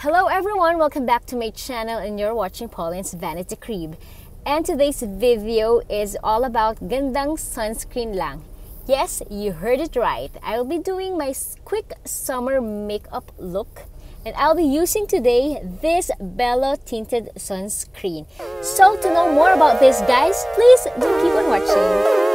Hello everyone, welcome back to my channel and you're watching Pauline's Vanity Crib. And today's video is all about gandang sunscreen lang. Yes, you heard it right. I will be doing my quick summer makeup look and I'll be using today this Bella tinted sunscreen. So to know more about this guys, please do keep on watching.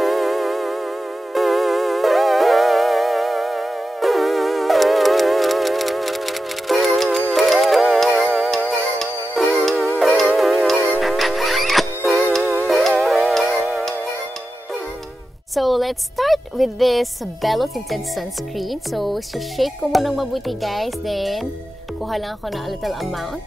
Let's start with this Bello Tinted Sunscreen. So, shake ko muna mabuti guys. Then, kuha lang ako ng a little amount.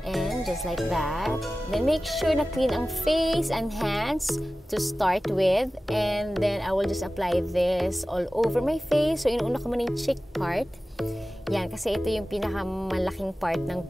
And just like that. Then, make sure na clean ang face and hands to start with. And then, I will just apply this all over my face. So, inuuna ko muna yung cheek part. Yan, kasi ito yung pinakamalaking part ng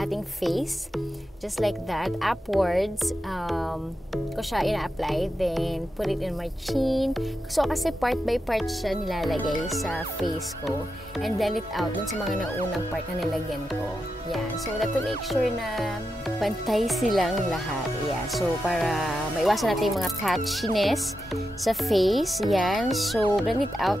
ating face. Just like that, upwards, um, ko siya ina-apply. Then, put it in my chin. So, kasi part by part siya nilalagay sa face ko. And blend it out dun sa mga naunang part na nilagyan ko. Yan. So, that to make sure na pantay silang lahat. Yeah. So, para maiwasan natin yung mga patchiness sa face. Yan. So, blend it out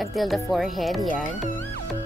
until the forehead. Yan.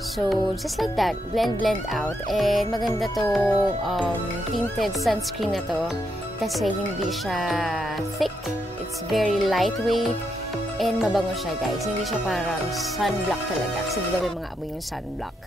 So, just like that, blend, blend out. And maganda tong um, tinted sunscreen na to kasi hindi siya thick. It's very lightweight and mabango siya, guys. Hindi siya parang sunblock talaga. Kasi di may mga amoy yung sunblock.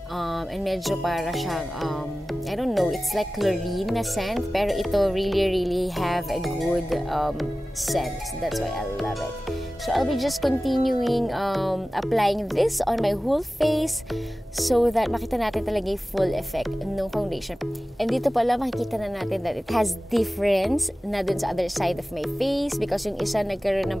Um, and medyo para siyang, um, I don't know, it's like chlorine na scent, pero ito really, really have a good um, scent. That's why I love it. So, I'll be just continuing um, applying this on my whole face so that makita natin talaga yung full effect ng foundation. And dito pala makikita na natin that it has difference na dun sa other side of my face because yung isa nagkaroon ng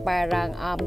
parang um,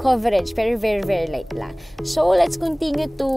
coverage pero very, very light lang. So, let's continue to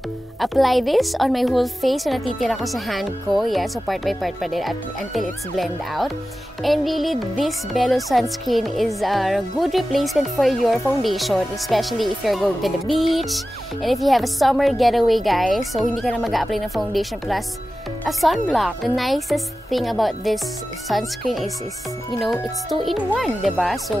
apply this on my whole face. So, natitira ko sa hand ko. Yeah, so part by part pa din at, until it's blend out. And really, this Bello sunscreen is a good replacement for your foundation, especially if you're going to the beach and if you have a summer getaway, guys. So, hindi ka na mag-apply ng foundation plus a sunblock. The nicest thing about this sunscreen is, is you know, it's two in one, ba diba? So,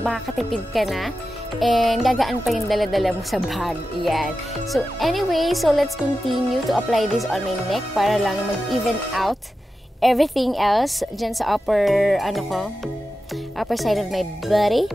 makakatipid ka na and gagaan pa yung dala-dala mo sa bag. Yan. So, anyway, so let's continue to apply this on my neck para lang mag-even out everything else dyan sa upper, ano ko, upper side of my body.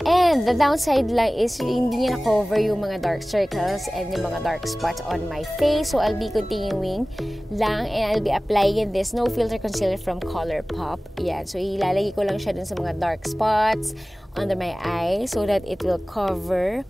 And the downside lang is hindi niya na-cover yung mga dark circles and yung mga dark spots on my face. So, I'll be continuing lang and I'll be applying this No Filter Concealer from Colourpop. Yan. So, ilalagay ko lang siya dun sa mga dark spots under my eye so that it will cover.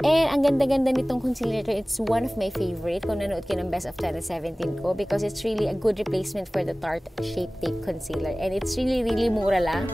And ang ganda-ganda nitong concealer to. It's one of my favorite kung nanood kayo ng Best of 2017 ko because it's really a good replacement for the Tarte Shape Tape Concealer. And it's really, really mura lang.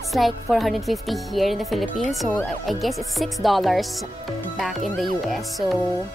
It's like 450 here in the Philippines. So, I guess it's $6 back in the US. So,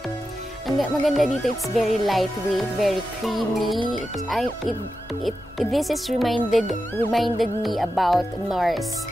ang maganda dito, it's very lightweight, very creamy. It, I, it, it, this is reminded reminded me about NARS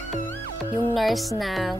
yung nurse na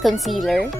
concealer.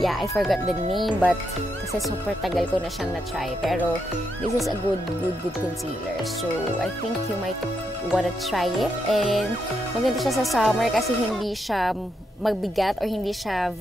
Yeah, I forgot the name but kasi super tagal ko na siyang na-try. Pero this is a good, good, good concealer. So, I think you might wanna try it. And maganda siya sa summer kasi hindi siya magbigat or hindi siya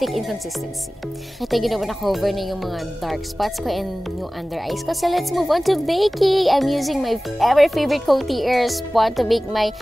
thick in consistency. Ito yung ginawa na cover na yung mga dark spots ko and yung under eyes ko. So let's move on to baking. I'm using my ever favorite Coty Air spot to bake my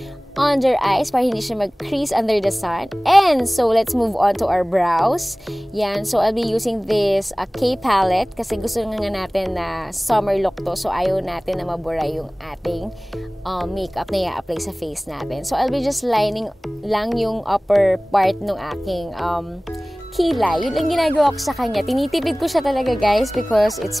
under eyes para hindi siya mag-crease under the sun. And so, let's move on to our brows. Yan. So, I'll be using this uh, K palette kasi gusto nga natin na summer look to. So, ayaw natin na mabura yung ating uh, makeup na i-apply sa face natin. So, I'll be just lining lang yung upper part ng aking um, kilay. Yun lang ginagawa ko sa kanya. Tinitipid ko siya talaga guys because it's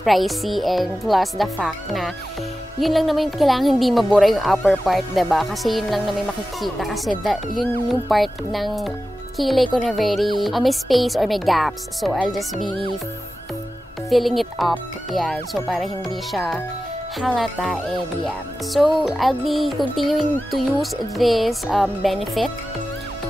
pricey and plus the fact na yun lang naman kailangan hindi mabura yung upper part, ba diba? Kasi yun lang naman makikita kasi that, yun yung part ng kilay ko na very, uh, may space or may gaps. So, I'll just be filling it up. Yan. So, para hindi siya halata and yeah. So, I'll be continuing to use this um, Benefit.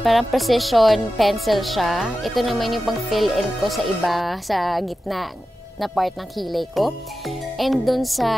Parang precision pencil siya. Ito naman yung pang fill in ko sa iba, sa gitna na part ng kilay ko. And dun sa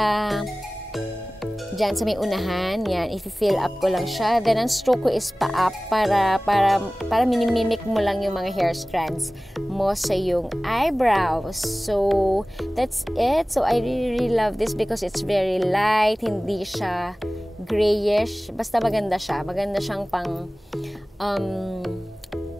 dyan sa may unahan. Yan, i-fill up ko lang siya. Then, ang stroke ko is pa-up para, para, para minimimic mo lang yung mga hair strands mo sa yung eyebrows. So, that's it. So, I really, really love this because it's very light. Hindi siya grayish. Basta maganda siya. Maganda siyang pang, um,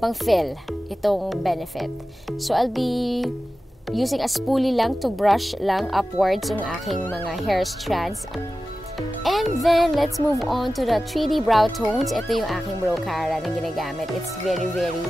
pang fill itong benefit. So, I'll be using a spoolie lang to brush lang upwards yung aking mga hair strands And then, let's move on to the 3D brow tones. Ito yung aking brow cara na ginagamit. It's very, very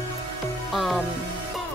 um,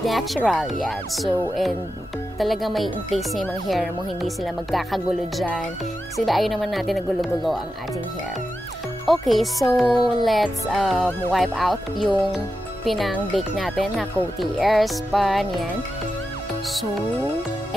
natural yan. So, and talaga may in place na yung mga hair mo. Hindi sila magkakagulo dyan. Kasi ba ayaw naman natin na gulo-gulo ang ating hair. Okay, so let's um, wipe out yung pinang-bake natin na Coty Airspun. Yan. So,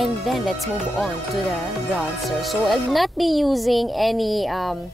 And then, let's move on to the bronzer. So, I'll not be using any um,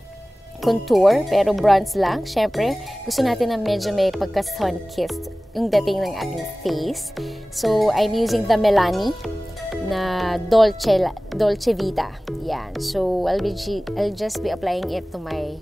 contour, pero bronze lang. Siyempre, gusto natin na medyo may pagka-sun-kissed yung dating ng ating face. So, I'm using the Melanie na Dolce, Dolce Vita. Yan. So, I'll, be, I'll just be applying it to my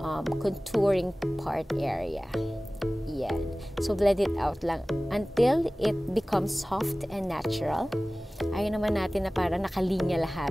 um, contouring part area. Yan. So, blend it out lang until it becomes soft and natural ayaw naman natin na para nakalinya lahat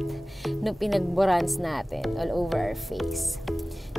nung pinag-bronze natin all over our face.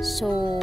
So,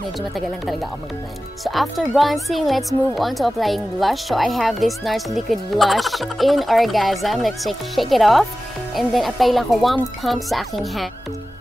medyo matagal lang talaga ako mag-blend. So, after bronzing, let's move on to applying blush. So, I have this NARS Liquid Blush in Orgasm. Let's shake, shake it off. And then, apply lang ko one pump sa aking hand.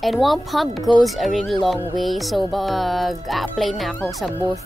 And one pump goes a really long way. So, mag-apply na ako sa both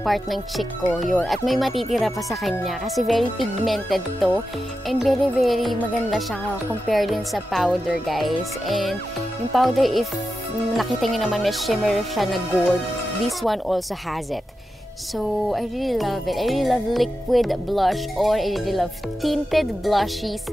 part ng cheek ko yun. At may matitira pa sa kanya kasi very pigmented to and very very maganda siya compare din sa powder guys. And yung powder if nakita nyo naman may shimmer siya na gold, this one also has it. So, I really love it. I really love liquid blush or I really love tinted blushes.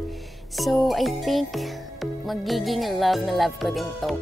So, I think magiging love na love ko din to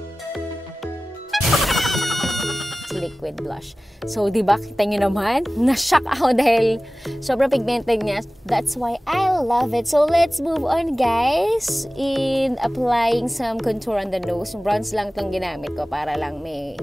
liquid blush. So, di ba, kita nyo naman, na-shock ako dahil sobrang pigmented niya. That's why I love it. So, let's move on, guys, in applying some contour on the nose. Bronze lang itong ginamit ko para lang may,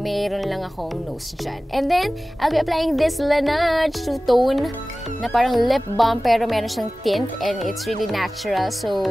mayroon lang akong nose dyan. And then, I'll be applying this Laneige Two Tone na parang lip balm pero meron siyang tint and it's really natural. So,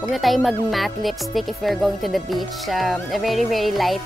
huwag na tayo mag-matte lipstick if we're going to the beach. Um, a very, very light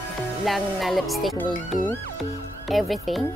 lang na lipstick will do everything.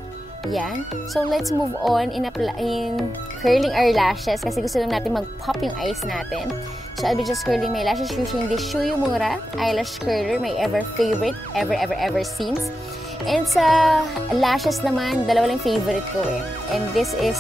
Yan. So, let's move on in, in curling our lashes kasi gusto lang natin mag-pop yung eyes natin. So, I'll be just curling my lashes using this Shuyu Mura Eyelash Curler, my ever favorite, ever, ever, ever since. And sa lashes naman, dalawa lang favorite ko eh. And this is,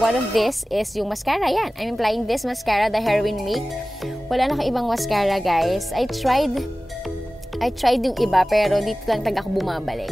one of this is yung mascara. Yan. I'm applying this mascara, the Heroin Make. Wala na akong ibang mascara, guys. I tried I tried yung iba pero dito lang talaga ako bumabalik.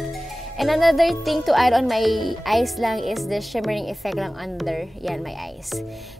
And another thing to add on my eyes lang is the shimmering effect lang under yan my eyes.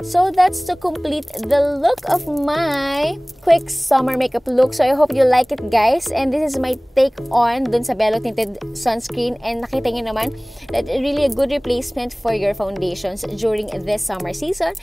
So that's to complete the look of my quick summer makeup look. So I hope you like it guys. And this is my take on dun sa Bello Tinted Sunscreen. And nakita nyo naman that really a good replacement for your foundations during this summer season.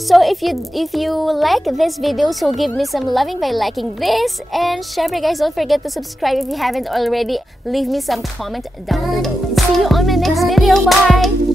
So if you if you like this video, so give me some loving by liking this. And syempre guys, don't forget to subscribe if you haven't already. Leave me some comment down. And see you on my next video. Bye!